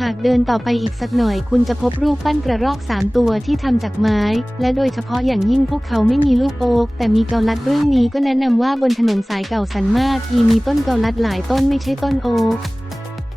หากเดินต่อไปอีกสักหน่อยคุณจะพบรูปปั้นกระรอกสามตัวที่ทำจากไม้ และโดยเฉพาะอย่างยิ่งพวกเขาไม่มีลูกโอ๊กแต่มีเกาลัดเรื่องนี้ก็แนะนำว่าบนถนนสายเก่าสันมากอีมีต้นเกาลัดหลายต้นไม่ใช่ต้นโอ๊ก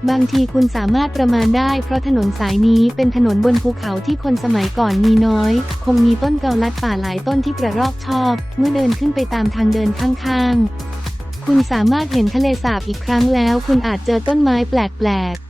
บางทีคุณสามารถประมาณได้เพราะถนนสายนี้เป็นถนนบนภูเขาที่คนสมัยก่อนมีน้อย คงมีต้นเกาลัดป่าหลายต้นที่กระรอกชอบ เมื่อเดินขึ้นไปตามทางเดินข้างๆ คุณสามารถเห็นทะเลสาบอีกครั้งแล้ว คุณอาจเจอต้นไม้แปลกๆ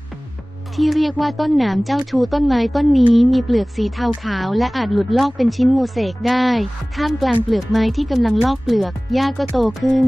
ที่เรียกว่าต้นหนามเจ้าชูต้นไม้ต้นนี้มีเปลือกสีเทาขาวและอาจหลุดลอกเป็นชิ้นโมเสกได้ ท่ามกลางเปลือกไม้ที่กำลังลอกเปลือกหญ้าก็โตขึ้น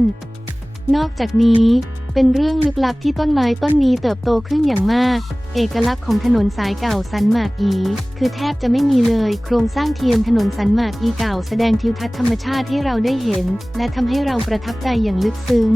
นอกจากนี้เป็นเรื่องลึกลับที่ต้นไม้ต้นนี้เติบโตขึ้นอย่างมาก เอกลักษณ์ของถนนสายเก่าสันหมากอี คือแทบจะไม่มีเลย โครงสร้างเทียมถนนสันหมากอีเก่าแสดงทิวทัศน์ธรรมชาติให้เราได้เห็น และทำให้เราประทับใจอย่างลึกซึ้ง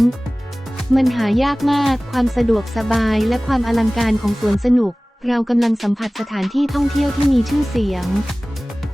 มันหายากมาก ความสะดวกสบายและความอลังการของสวนสนุก เรากำลังสัมผัสสถานที่ท่องเที่ยวที่มีชื่อเสียง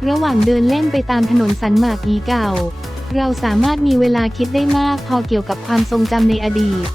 ระหว่างเดินเล่นไปตามถนนสันหมากอีเก่า เราสามารถมีเวลาคิดได้มากพอเกี่ยวกับความทรงจำในอดีต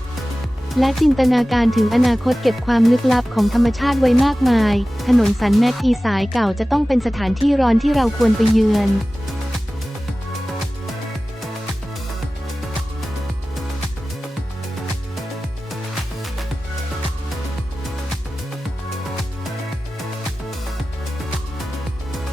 และจินตนาการถึงอนาคตเก็บความลึกลับของธรรมชาติไว้มากมาย ถนนสันแมกอีสายเก่าจะต้องเป็นสถานที่ร้อนที่เราควรไปเยือน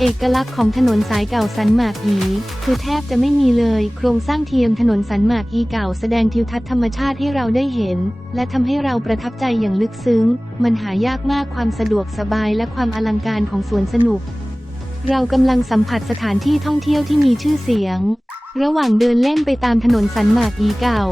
เอกลักษณ์ของถนนสายเก่าสันหมากอีคือแทบจะไม่มีเลย โครงสร้างเทียมถนนสันหมากอีเก่าแสดงทิวทัศน์ธรรมชาติให้เราได้เห็น และทำให้เราประทับใจอย่างลึกซึ้ง มันหายากมากความสะดวกสบายและความอลังการของสวนสนุก เรากำลังสัมผัสสถานที่ท่องเที่ยวที่มีชื่อเสียง ระหว่างเดินเล่นไปตามถนนสันหมากอีเก่า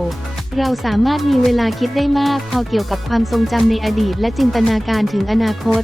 เราสามารถมีเวลาคิดได้มาก พอเกี่ยวกับความทรงจำในอดีตและจินตนาการถึงอนาคต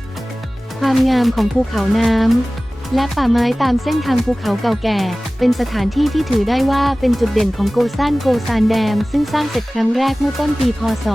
ความงามของภูเขาน้ำ และป่าไม้ตามเส้นทางภูเขาเก่าแก่ เป็นสถานที่ที่ถือได้ว่าเป็นจุดเด่นของโกซันโกซานแดม ซึ่งสร้างเสร็จครั้งแรกเมื่อต้นปีพศ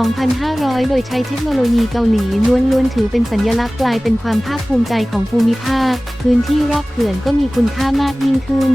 2500 โดยใช้เทคโนโลยีเกาหลีล้วนๆถือเป็นสัญลักษณ์กลายเป็นความภาคภูมิใจของภูมิภาค พื้นที่รอบเขื่อนก็มีคุณค่ามากยิ่งขึ้น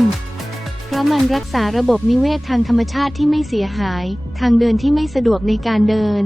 เพราะมันรักษาระบบนิเวศทางธรรมชาติที่ไม่เสียหาย ทางเดินที่ไม่สะดวกในการเดิน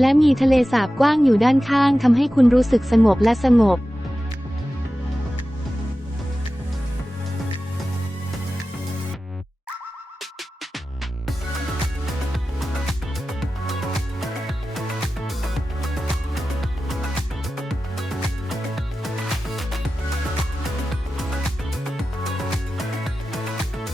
และมีทะเลสาบกว้างอยู่ด้านข้างทำให้คุณรู้สึกสงบและสงบ